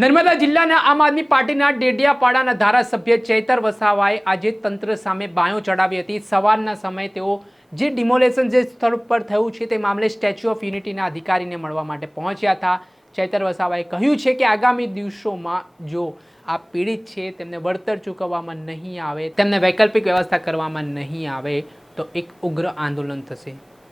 નર્મદા જિલ્લાના આમ આદમી પાર્ટીના ડેડિયાપાડાના ધારાસભ્ય ચૈતર વસાવાએ આજે તંત્ર સામે બાયો ચડાવી હતી. સવારના સમયે તેઓ જે ડિમોલેશન જે સ્થળ પર થયું છે તે મામલે સ્ટેચ્યુ ઓફ યુનિટીના અધિકારીને મળવા માટે પહોંચ્યા હતા. ચૈતર વસાવાએ કહ્યું છે કે આગામી દિવસોમાં જો આ પીડિત છે તેમને વળતર ચૂકવવામાં નહીં આવે, તેમને વૈકલ્પિક વ્યવસ્થા કરવામાં નહીં આવે, તો એક ઉગ્ર આંદોલન થશે.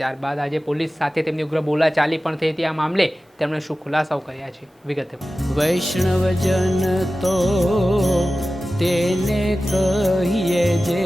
ત્યારબાદ આજે પોલીસ સાથે તેમની ઉગ્ર બોલા ચાલી પણ થઈ હતી આ મામલે તેમણે શું ખુલાસાઓ કર્યા છે? વિગતે વૈષ્ણવજન તો તેને કહીએ જે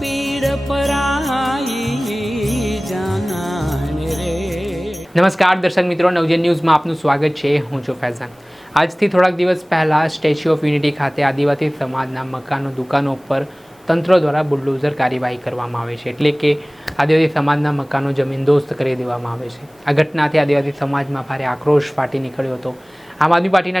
પીડ પરાઈ જાનાને રે. નમસ્કાર દર્શક મિત્રો. નવજન ન્યૂઝમાં આપનું સ્વાગત છે. હું છું ફૈઝાન. આજથી થોડાક દિવસ પહેલાં સ્ટેચ્યુ ઓફ યુનિટી ખાતે આદિવાસી સમાજના મકાનો દુકાનો ઉપર તંત્ર દ્વારા બુલડોઝર કાર્યવાહી કરવામાં આવે છે. એટલે કે આદિવાસી સમાજના મકાનો જમીનદોસ્ત કરી દેવામાં આવે છે. આ ઘટનાથી આદિવાસી સમાજમાં ભારે આક્રોશ ફાટી નીકળ્યો હતો. આમ આદમી પાર્ટીના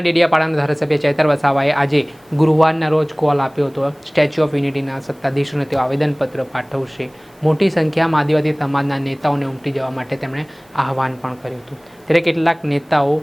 ડેડિયાપાડાના ધારાસભ્ય ચેતર વસાવાએ આજે ગુરુવારના રોજ કોલ આપ્યો હતો. સ્ટેચ્યુ ઓફ યુનિટીના સત્તાધીશોને તેઓ આવેદનપત્ર પાઠવશે. મોટી સંખ્યામાં આદિવાસી સમાજના નેતાઓને ઉમટી જવા માટે તેમણે આહવાન પણ કર્યું હતું. ત્યારે કેટલાક નેતાઓ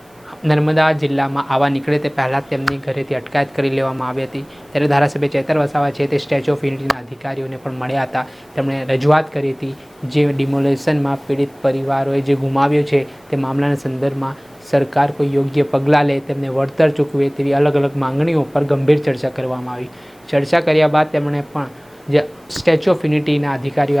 નર્મદા જિલ્લામાં આવા નીકળે તે પહેલાં તેમની ઘરેથી અટકાયત કરી લેવામાં આવી હતી. ત્યારે ધારાસભ્ય ચેતર વસાવા છે તે સ્ટેચ્યુ ઓફ યુનિટીના અધિકારીઓને પણ મળ્યા હતા. તેમણે રજૂઆત કરી હતી જે ડિમોલેશનમાં પીડિત પરિવારોએ જે ગુમાવ્યો છે તે મામલાના સંદર્ભમાં સરકાર કોઈ યોગ્ય પગલાં લે, તેમને વળતર ચૂકવે તેવી અલગ અલગ માંગણીઓ પર ગંભીર ચર્ચા કરવામાં આવી. ચર્ચા કર્યા બાદ તેમણે પણ જે સ્ટેચ્યુ ઓફ યુનિટીના અધિકારીઓ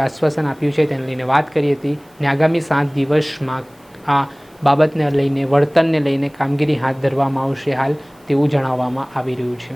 આશ્વાસન આપ્યું છે તેને લઈને વાત કરી હતી ને આગામી સાત દિવસમાં આ બાબતને લઈને વળતરને લઈને કામગીરી હાથ ધરવામાં આવશે હાલ તેવું જણાવવામાં આવી રહ્યું છે.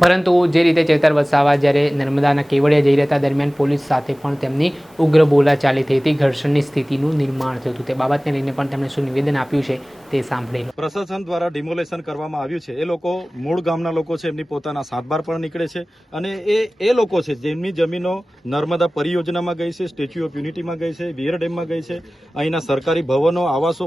પરંતુ જે રીતે ચેતર વસાવા જ્યારે નર્મદાના કેવડિયા જઈ રહેતા દરમિયાન પોલીસ સાથે પણ તેમની ઉગ્ર બોલાચાલી થઈ હતી. ઘર્ષણની સ્થિતિનું નિર્માણ થયું હતું. તે બાબતને લઈને પણ તેમણે શું નિવેદન આપ્યું છે તે સાંભળી પ્રશાસન દ્વારા ડિમોલેશન કરવામાં આવ્યું છે. એ લોકો મૂળ ગામના લોકો છે. એમની પોતાના સાતબાર પણ નીકળે છે. અને એ એ લોકો છે જેમની જમીનો નર્મદા પરિયોજનામાં ગઈ છે, સ્ટેચ્યુ ઓફ યુનિટીમાં ગઈ છે, વિયર ડેમમાં ગઈ છે, અહીંના સરકારી ભવનો, આવાસો,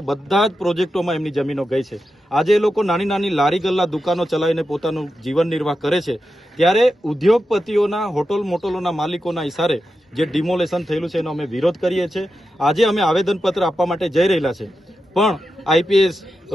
બધા જ પ્રોજેક્ટોમાં એમની જમીનો ગઈ છે. આજે એ લોકો નાની નાની લારી ગલ્લા દુકાનો ચલાવીને પોતાનું જીવન નિર્વાહ કરે છે. ત્યારે ઉદ્યોગપતિઓના, હોટલ મોટલોના માલિકોના ઇશારે જે ડિમોલેશન થયેલું છે એનો અમે વિરોધ કરીએ છીએ. આજે અમે આવેદનપત્ર આપવા માટે જઈ રહેલા છે. પણ આઈપીએસ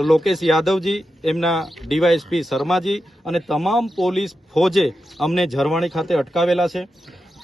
લોકેશ યાદવજી, એમના ડીવાયએસપી શર્માજી અને તમામ પોલીસ ફોજે અમને ઝરવાણી ખાતે અટકાવેલા છે.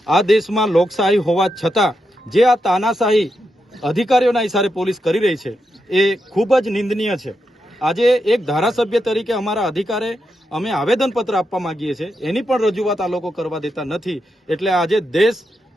આ દેશમાં લોકશાહી હોવા છતાં જે આ તાનાશાહી અધિકારીઓના ઇશારે પોલીસ કરી રહી છે, એ ખૂબ જ નિંદનીય છે. આજે એક ધારાસભ્ય તરીકે અમારા અધિકારે અમે આવેદનપત્ર આપવા માંગીએ છીએ. એની પણ રજૂઆત આ લોકો કરવા દેતા નથી. એટલે આજે દેશ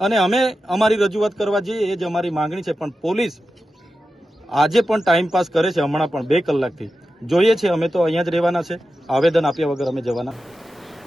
અને અમે અમારી રજૂઆત કરવા જઈએ એ જ અમારી માંગણી છે, પણ પોલીસ આજે પણ ટાઈમ પાસ કરે છે, હમણાં પણ બે કલાકથી. જોઈએ છે, અમે તો અહીંયા જ રહેવાના છે. આવેદન આપ્યા વગર અમે જવાના.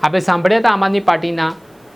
આપણે સાંભળ્યા હતા આમ આદમી પાર્ટીના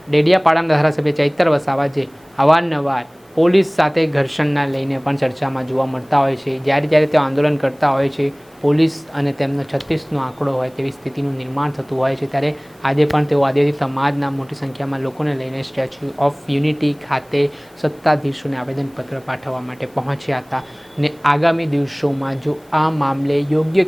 ડેડિયાપાડાના ધારાસભ્ય ચૈતર વસાવા જે અવારનવાર પોલીસ સાથે ઘર્ષણના લઈને પણ ચર્ચામાં જોવા મળતા હોય છે. જ્યારે જ્યારે તેઓ આંદોલન કરતા હોય છે. પોલીસ અને તેમનો છત્રીસનો આંકડો હોય તેવી સ્થિતિનું નિર્માણ થતું હોય છે, ત્યારે આજે પણ તેઓ આદિવાસી સમાજના મોટી સંખ્યામાં લોકોને લઈને સ્ટેચ્યુ ઓફ યુનિટી ખાતે સત્તાધીશોને આવેદનપત્ર પાઠવવા માટે પહોંચ્યા હતા. ને આગામી દિવસોમાં જો આ મામલે યોગ્ય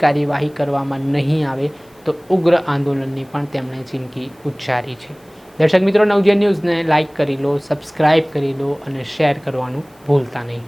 કાર્યવાહી કરવામાં નહીં આવે, તો ઉગ્ર આંદોલનની પણ તેમણે ચીમકી ઉચ્ચારી છે. દર્શક મિત્રો નવજન ન્યૂઝને લાઇક કરી લો, સબસ્ક્રાઇબ કરી લો અને શેર કરવાનું ભૂલતા નહીં.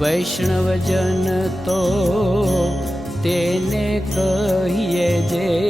વૈષ્ણવજન તો કહીએ જે